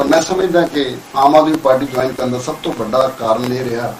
ਪਰ ਮੈਂ ਸਮਝਦਾ ਕਿ ਆਮ ਆਦਮੀ ਪਾਰਟੀ ਜੁਆਇਨ ਕਰਨ ਦਾ ਸਭ ਤੋਂ ਵੱਡਾ ਕਾਰਨ ਇਹ ਰਿਹਾ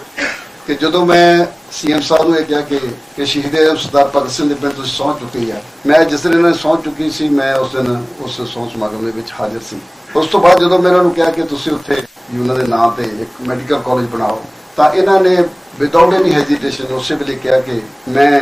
ਕਿ ਜਦੋਂ ਮੈਂ ਸੀਐਮ ਸਾਹਿਬ ਨੂੰ ਇਹ ਕਿਹਾ ਕਿ ਕਿ ਸ਼ਹੀਦ ਆਜ਼ਮ ਸਰਦਾਰ ਭਗਤ ਸਿੰਘ ਦੇ ਪਿੰਡ ਤੁਸੀਂ ਸਹੁੰ ਚੁੱਕੀ ਆ, ਮੈਂ ਜਿਸ ਦਿਨ ਇਹਨਾਂ ਨੇ ਸਹੁੰ ਚੁੱਕੀ ਸੀ, ਮੈਂ ਉਸ ਦਿਨ ਉਸ ਸਹੁੰ ਸਮਾਗਮ ਦੇ ਵਿੱਚ ਹਾਜ਼ਰ ਸੀ। ਉਸ ਤੋਂ ਬਾਅਦ ਜਦੋਂ ਮੈਂ ਇਹਨਾਂ ਨੂੰ ਕਿਹਾ ਕਿ ਤੁਸੀਂ ਉੱਥੇ ਉਹਨਾਂ ਦੇ ਨਾਂ ਤੇ ਇੱਕ ਮੈਡੀਕਲ ਕਾਲਜ ਬਣਾਓ, ਤਾਂ ਇਹਨਾਂ ਨੇ ਵਿਦਆਊਟ ਐਨੀ ਹੈਜ਼ਿਟੇਸ਼ਨ ਉਸੇ ਵੇਲੇ ਕਿਹਾ ਕਿ ਮੈਂ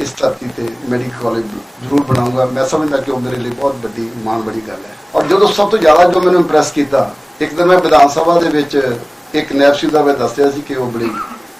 ਇਸ ਧਰਤੀ ਤੇ ਮੈਡੀਕਲ ਕਾਲਜ ਜ਼ਰੂਰ ਬਣਾਉਂਗਾ ਮੈਂ ਸਮਝਦਾ ਕਿ ਉਹ ਮੇਰੇ ਲਈ ਬਹੁਤ ਵੱਡੀ ਮਾਣ ਵਾਲੀ ਗੱਲ ਹੈ। ਔਰ ਜਦੋਂ ਸਭ ਤੋਂ ਜ਼ਿਆਦਾ ਜੋ ਮੈਨੂੰ ਇੰਪ੍ਰੈਸ ਕੀਤਾ, ਇੱਕ ਦਿਨ ਮੈਂ ਵਿਧਾਨ ਸਭਾ ਦੇ ਵਿੱਚ ਇੱਕ ਨੈਪਸੀ ਦਾ ਮੈਂ ਦੱਸਿਆ ਸੀ ਕਿ ਉਹ ਬੜੀ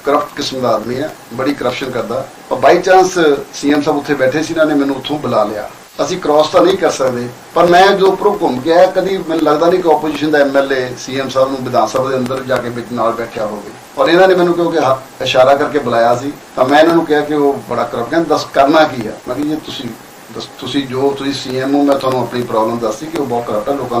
ਕਰਪਟ ਕਿਸਮ ਦਾ ਆਦਮੀ ਹੈ, ਬੜੀ ਕਰਪਸ਼ਨ ਕਰਦਾ। ਪਰ ਬਾਈ ਚਾਂਸ ਸੀਐਮ ਸਾਹਿਬ ਉੱਥੇ ਬੈਠੇ ਸੀ, ਇਹਨਾਂ ਨੇ ਮੈਨੂੰ ਉੱਥੋਂ ਬੁਲਾ ਲਿਆ। ਅਸੀਂ ਕ੍ਰਾਸ ਤਾਂ ਨਹੀਂ ਕਰ ਸਕਦੇ। ਪਰ ਮੈਂ ਜੋ ਉੱਪਰੋਂ ਘੁੰਮ ਕੇ ਆਇਆ, ਕਦੀ ਮੈਨੂੰ ਲੱਗਦਾ ਨਹੀਂ ਕਿ ਆਪੋਜੀਸ਼ਨ ਦਾ ਐਮਐਲਏ ਸੀਐਮ ਸਾਹਿਬ ਨੂੰ ਵਿਧਾਨ ਸਭਾ ਦੇ ਅੰਦਰ ਜਾ ਕੇ ਵਿੱਚ ਨਾਲ ਬੈਠਿਆ ਹੋਵੇ। ਔਰ ਇਹਨਾਂ ਨੇ ਮੈਨੂੰ ਕਿਉਂਕਿ ਇਸ਼ਾਰਾ ਕਰਕੇ ਬੁਲਾਇਆ ਸੀ, ਤਾਂ ਮੈਂ ਇਹਨਾਂ ਨੂੰ ਕਿਹਾ ਕਿ ਉਹ ਬੜਾ ਕਰਪਟ ਕਹਿੰਦੇ ਦੱਸ ਕਰਨਾ ਕੀ ਆ? ਮੈਂ ਕਿਹਾ, ਜੀ ਤੁਸੀਂ, ਦੱਸ, ਤੁਸੀਂ ਜੋ ਤੁਸੀਂ ਸੀਐਮ ਹੋ, ਮੈਂ ਤੁਹਾਨੂੰ ਆਪਣੀ ਪ੍ਰੋਬਲਮ ਦੱਸੀ ਕਿ ਉਹ ਬਹੁਤ ਕਰਪਟ ਹੈ ਲੋਕਾਂ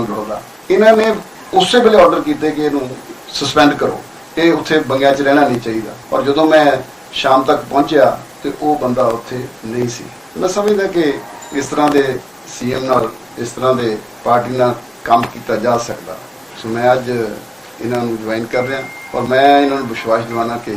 ਨੂੰ ਲੁੱਟਦਾ ਇਹਨਾਂ ਨੇ ਉਸੇ ਵੇਲੇ ਆਰਡਰ ਕੀਤੇ ਕਿ ਇਹਨੂੰ ਸਸਪੈਂਡ ਕਰੋ। ਇਹ ਉੱਥੇ ਬੰਗਿਆਂ 'ਚ ਰਹਿਣਾ ਨਹੀਂ ਚਾਹੀਦਾ। ਔਰ ਜਦੋਂ ਮੈਂ ਸ਼ਾਮ ਤੱਕ ਪਹੁੰਚਿਆ, ਤੇ ਉਹ ਬੰਦਾ ਉੱਥੇ ਨਹੀਂ ਸੀ। ਮੈਂ ਸਮਝਦਾ ਕਿ ਇਸ ਤਰ੍ਹਾਂ ਦੇ ਸੀਐਮ ਨਾਲ, ਇਸ ਤਰ੍ਹਾਂ ਦੇ ਪਾਰਟੀ ਨਾਲ ਕੰਮ ਕੀਤਾ ਜਾ ਸਕਦਾ। ਸੋ ਮੈਂ ਅੱਜ ਇਹਨਾਂ ਨੂੰ ਜੁਆਇਨ ਕਰ ਰਿਹਾ। ਔਰ ਮੈਂ ਇਹਨਾਂ ਨੂੰ ਵਿਸ਼ਵਾਸ ਦਿਵਾਉਣਾ ਕਿ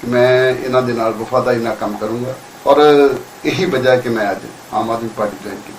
ਕਿ ਮੈਂ ਇਹਨਾਂ ਦੇ ਨਾਲ ਵਫਾਦਾਰੀ ਨਾਲ ਕੰਮ ਕਰੂੰਗਾ। ਔਰ ਇਹੀ ਵਜ੍ਹਾ ਹੈ ਕਿ ਮੈਂ ਅੱਜ ਆਮ ਆਦਮੀ ਪਾਰਟੀ ਜੁਆਇਨ ਕੀਤੀ।